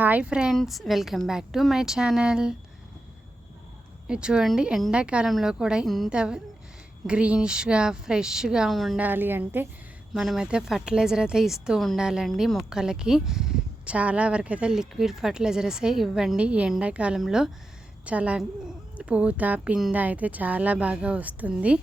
Hi friends welcome back to my channel. చూడండి ఎండాకాలంలో కూడా ఇంత గ్రీనిష్గా ఫ్రెష్గా ఉండాలి అంటే మనమైతే ఫర్టిలైజర్ అయితే ఇస్తూ ఉండాలండి మొక్కలకి. చాలా వరకు అయితే లిక్విడ్ ఫర్టిలైజర్సే ఇవ్వండి. ఈ ఎండాకాలంలో చాలా పూత పింద అయితే చాలా బాగా వస్తుంది.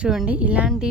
చూడండి ఇలాంటి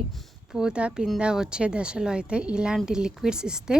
పూత పింద వచ్చే దశలో అయితే ఇలాంటి లిక్విడ్స్ ఇస్తే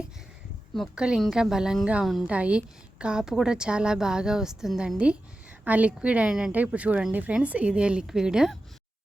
మొక్కలు ఇంకా బలంగా ఉంటాయి. కాపు కూడా చాలా బాగా వస్తుందండి. ఆ లిక్విడ్ ఏంటంటే ఇప్పుడు చూడండి ఫ్రెండ్స్ ఇదే లిక్విడ్.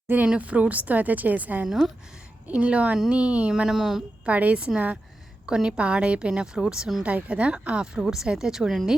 ఇది నేను ఫ్రూట్స్తో అయితే చేశాను. ఇందులో అన్నీ మనము పడేసిన కొన్ని పాడైపోయిన ఫ్రూట్స్ ఉంటాయి కదా ఆ ఫ్రూట్స్ అయితే చూడండి.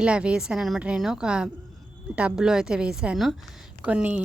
ఇలా వేసాను అనమాట నేను ఒక టబ్లో అయితే వేసాను. కొన్ని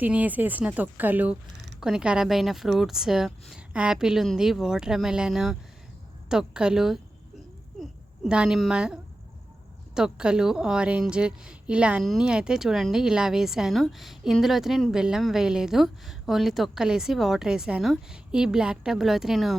తినేసేసిన తొక్కలు కొన్ని ఖరాబ్ అయిన ఫ్రూట్స్ యాపిల్ ఉంది వాటర్ మెలన్ తొక్కలు దానిమ్మ తొక్కలు ఆరెంజ్ ఇలా అన్నీ అయితే చూడండి ఇలా వేసాను ఇందులో అయితే నేను బెల్లం వేయలేదు. ఓన్లీ తొక్కలేసి వాటర్ వేసాను ఈ బ్లాక్ టబ్లో అయితే నేను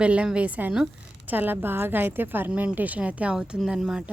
బెల్లం వేసాను చాలా బాగా అయితే ఫర్మెంటేషన్ అయితే అవుతుందన్నమాట.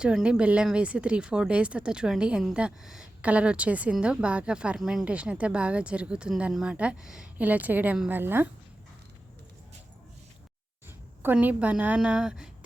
చూడండి బెల్లం వేసి త్రీ ఫోర్ డేస్ తర్వాత చూడండి ఎంత కలర్ వచ్చేసిందో బాగా ఫర్మెంటేషన్ అయితే బాగా జరుగుతుందన్నమాట. ఇలా చేయడం వల్ల. కొన్ని బనానా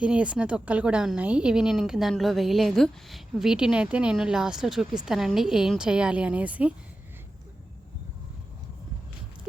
తినేసిన తొక్కలు కూడా ఉన్నాయి. ఇవి నేను ఇంకా దాంట్లో వేయలేదు. వీటిని అయితే నేను లాస్ట్లో చూపిస్తానండి ఏం చేయాలి అనేసి.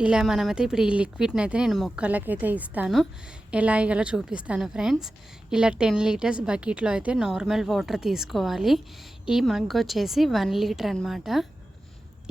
ఇలా మనమైతే ఇప్పుడు ఈ లిక్విడ్ని అయితే నేను మొక్కలకైతే ఇస్తాను. ఎలా ఇగలో చూపిస్తాను ఫ్రెండ్స్ ఇలా టెన్ లీటర్స్ బకెట్లో అయితే నార్మల్ వాటర్ తీసుకోవాలి. ఈ మగ్ వచ్చేసి వన్ లీటర్ అనమాట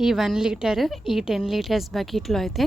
ఈ వన్ లీటర్ ఈ టెన్ లీటర్స్ బకెట్లో అయితే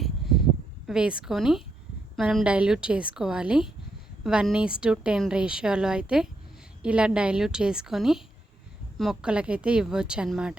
వేసుకొని మనం డైల్యూట్ చేసుకోవాలి. వన్ ఈస్ టు టెన్ రేషియోలో అయితే ఇలా డైల్యూట్ చేసుకొని మొక్కలకైతే ఇవ్వచ్చు అనమాట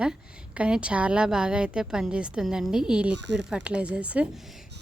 కానీ చాలా బాగా అయితే పనిచేస్తుందండి ఈ లిక్విడ్ ఫర్టిలైజర్స్.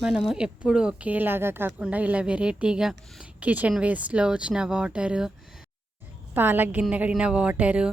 మనము ఎప్పుడు ఒకేలాగా కాకుండా ఇలా వెరైటీగా కిచెన్ వేస్ట్లో వచ్చిన వాటరు పాలకు గిన్నె కడిగిన వాటరు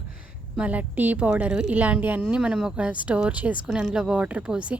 మళ్ళీ టీ పౌడరు ఇలాంటివన్నీ మనం ఒక స్టోర్ చేసుకుని అందులో వాటర్ పోసి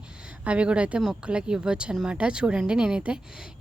అవి కూడా అయితే మొక్కలకి ఇవ్వచ్చు అనమాట చూడండి నేనైతే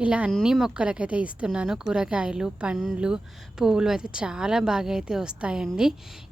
ఇలా అన్ని మొక్కలకైతే ఇస్తున్నాను. కూరగాయలు పండ్లు పువ్వులు అయితే చాలా బాగా అయితే వస్తాయండి.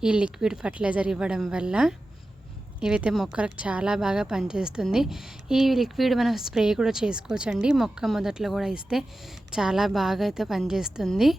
ఈ లిక్విడ్ ఫర్టిలైజర్ ఇవ్వడం వల్ల ఇవైతే మొక్కలకు చాలా బాగా పనిచేస్తుంది. ఈ లిక్విడ్ మనం స్ప్రే కూడా చేసుకోవచ్చండి. మొక్క మొదట్లో కూడా ఇస్తే చాలా బాగా అయితే పనిచేస్తుంది.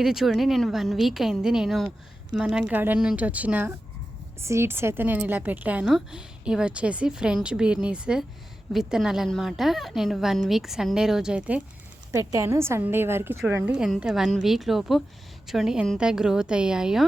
ఇది చూడండి నేను వన్ వీక్ అయింది నేను మన గార్డెన్ నుంచి వచ్చిన సీడ్స్ అయితే నేను ఇలా పెట్టాను. ఇవి వచ్చేసి ఫ్రెంచ్ బీర్నీస్ విత్తనాలు అనమాట నేను వన్ వీక్ సండే రోజు అయితే పెట్టాను. సండే వరకు చూడండి ఎంత వన్ వీక్ లోపు చూడండి ఎంత గ్రోత్ అయ్యాయో.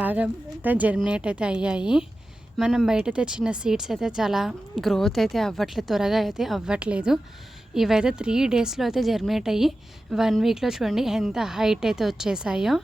బాగా జర్మినేట్ అయితే అయ్యాయి. మనం బయట తెచ్చిన సీడ్స్ అయితే చాలా గ్రోత్ అయితే అవ్వట్లేదు త్వరగా అయితే అవ్వట్లేదు. ఇవైతే త్రీ డేస్లో అయితే జర్మినేట్ అయ్యి వన్ వీక్లో చూడండి ఎంత హైట్ అయితే వచ్చేసాయో.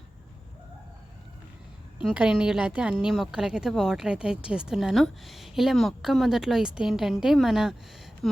ఇంకా నేను ఇలా అయితే అన్ని మొక్కలకైతే వాటర్ అయితే ఇచ్చేస్తున్నాను. ఇలా మొక్క మొదట్లో ఇస్తే ఏంటంటే మన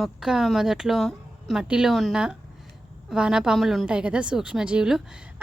మొక్క మొదట్లో మట్టిలో ఉన్న వానపాములు ఉంటాయి కదా సూక్ష్మజీవులు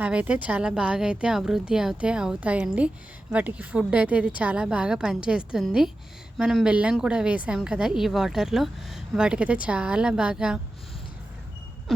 అవైతే చాలా బాగా అయితే అభివృద్ధి అవుతే అవుతాయండి. వాటికి ఫుడ్ అయితే ఇది చాలా బాగా పనిచేస్తుంది. మనం బెల్లం కూడా వేసాం కదా ఈ వాటర్లో వాటికైతే చాలా బాగా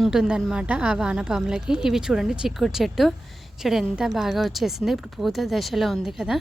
ఉంటుందన్నమాట ఆ వానపాములకి. ఇవి చూడండి చిక్కుడు చెట్టు. చూడు ఎంత బాగా వచ్చేసింది. ఇప్పుడు పూత దశలో ఉంది కదా.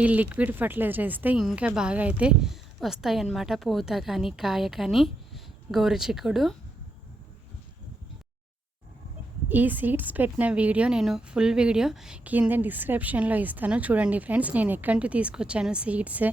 ఈ లిక్విడ్ ఫర్టిలైజర్ వేస్తే ఇంకా బాగా అయితే వస్తాయి అన్నమాట పూత కానీ కాయ కానీ గోరు చిక్కుడు ఈ సీడ్స్ పెట్టిన వీడియో నేను ఫుల్ వీడియో కింద డిస్క్రిప్షన్లో ఇస్తాను. చూడండి ఫ్రెండ్స్ నేను ఎక్కడి తీసుకొచ్చాను సీడ్స్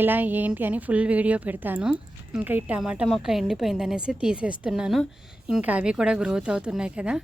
ఎలా ఏంటి అని ఫుల్ వీడియో పెడతాను. ఇంకా ఈ టమాటా మొక్క ఎండిపోయింది అనేసి తీసేస్తున్నాను. ఇంకా అవి కూడా గ్రోత్ అవుతున్నాయి కదా.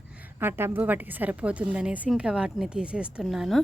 ఆ టబ్బు వాటికి సరిపోతుందనేసి ఇంకా వాటిని తీసేస్తున్నాను.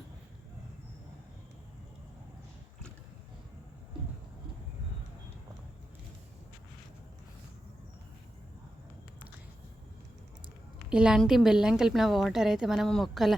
ఇలాంటి బెల్లం కలిపిన వాటర్ అయితే మనము మొక్కల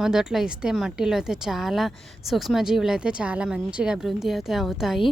మొదట్లో ఇస్తే మట్టిలో అయితే చాలా సూక్ష్మజీవులు అయితే చాలా మంచిగా అభివృద్ధి అయితే అవుతాయి.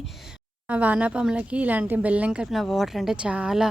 ఆ వానాపాములకి ఇలాంటి బెల్లం కలిపిన వాటర్ అంటే చాలా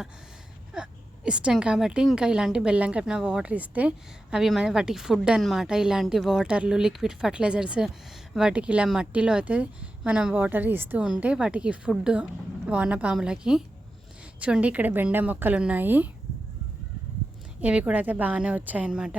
ఇష్టం కాబట్టి ఇంకా ఇలాంటి బెల్లం కలిపిన వాటర్ ఇస్తే అవి మన వాటికి ఫుడ్ అనమాట ఇలాంటి వాటర్లు లిక్విడ్ ఫర్టిలైజర్స్ వాటికి ఇలా మట్టిలో అయితే మనం వాటర్ ఇస్తూ ఉంటే వాటికి ఫుడ్ వానపాములకి. చూడండి ఇక్కడ బెండ మొక్కలు ఉన్నాయి ఇవి కూడా అయితే బాగానే వచ్చాయన్నమాట.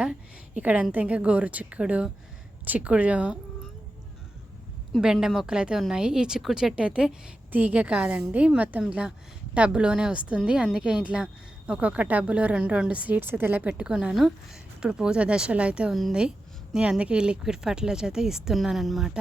ఇక్కడంతా ఇంకా గోరు చిక్కుడు చిక్కుడు బెండ మొక్కలు అయితే ఉన్నాయి. ఈ చిక్కుడు చెట్టు అయితే తీగ కాదండి. మొత్తం ఇట్లా టబ్లోనే వస్తుంది. అందుకే ఇట్లా ఒక్కొక్క టబ్లో రెండు రెండు సీడ్స్ అయితే ఇలా పెట్టుకున్నాను. ఇప్పుడు పూత దశలో అయితే ఉంది. నేను అందుకే ఈ లిక్విడ్ ఫర్టిలైజర్ అయితే ఇస్తున్నాను అనమాట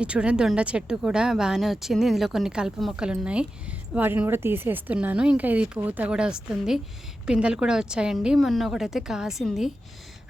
ఇది చూడండి దొండ చెట్టు కూడా బాగానే వచ్చింది. ఇందులో కొన్ని కలుపు మొక్కలు ఉన్నాయి. వాటిని కూడా తీసేస్తున్నాను. ఇంకా ఇది పూత కూడా వస్తుంది. పిందెలు కూడా వచ్చాయండి. మొన్న ఒకటైతే కాసింది.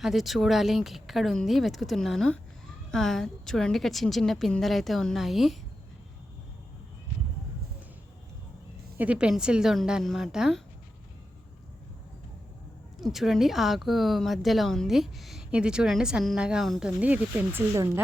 అది చూడాలి ఇంకెక్కడ ఉంది వెతుకుతున్నాను చూడండి ఇక్కడ చిన్న చిన్న పిందెలు అయితే ఉన్నాయి. ఇది పెన్సిల్ దొండ అనమాట చూడండి ఆకు మధ్యలో ఉంది. ఇది చూడండి సన్నగా ఉంటుంది. ఇది పెన్సిల్ దొండ.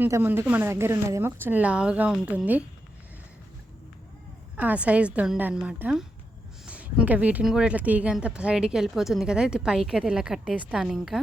ఇంత ముందుకు మన దగ్గర ఉన్నదేమో కొంచెం లావుగా ఉంటుంది. ఆ సైజ్ దొండ అనమాట ఇంకా వీటిని కూడా ఇట్లా తీగ అంతా సైడ్కి వెళ్ళిపోతుంది కదా ఇది పైకి అయితే ఇలా కట్టేస్తాను ఇంకా.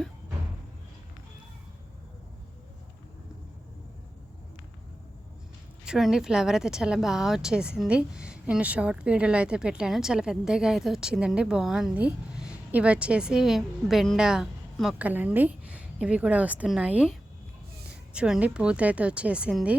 చూడండి ఫ్లవర్ అయితే చాలా బాగా వచ్చేసింది. నేను షార్ట్ వీడియోలో అయితే పెట్టాను. చాలా పెద్దగా అయితే వచ్చిందండి బాగుంది. ఇవి వచ్చేసి బెండ మొక్కలండి. ఇవి కూడా వస్తున్నాయి. చూడండి పూత అయితే వచ్చేసింది.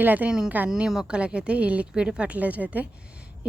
ఇలా అయితే నేను ఇంకా అన్ని మొక్కలకైతే ఈ లిక్విడ్ ఫర్టిలైజర్ అయితే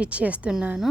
ఇచ్చేస్తున్నాను.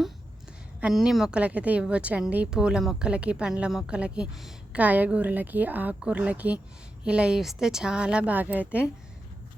అన్ని మొక్కలకైతే ఇవ్వచ్చండి. పూల మొక్కలకి పండ్ల మొక్కలకి కాయగూరలకి ఆకుకూరలకి ఇలా ఇస్తే చాలా బాగా అయితే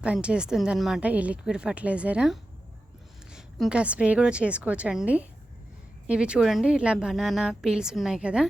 పనిచేస్తుంది అనమాట ఈ లిక్విడ్ ఫర్టిలైజర్. ఇంకా స్ప్రే కూడా చేసుకోవచ్చండి. ఇవి చూడండి ఇలా బనానా పీల్స్ ఉన్నాయి కదా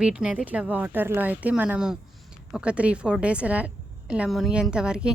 వీటిని అయితే ఇట్లా వాటర్లో అయితే మనము ఒక త్రీ ఫోర్ డేస్ ఇలా ఇలా మునిగేంతవరకు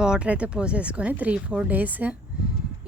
వాటర్ అయితే పోసేసుకొని త్రీ ఫోర్ డేస్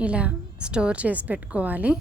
ఇలా స్టోర్ చేసి పెట్టుకోవాలి.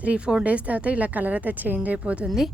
త్రీ ఫోర్ డేస్ తర్వాత ఇలా కలర్ అయితే చేంజ్ అయిపోతుంది.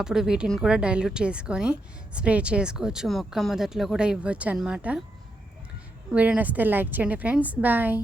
అప్పుడు వీటిని కూడా డైల్యూట్ చేసుకొని స్ప్రే చేసుకోవచ్చు. మొక్క మొదట్లో కూడా ఇవ్వచ్చు అనమాట వీడియో నచ్చితే లైక్ చేయండి ఫ్రెండ్స్. బాయ్.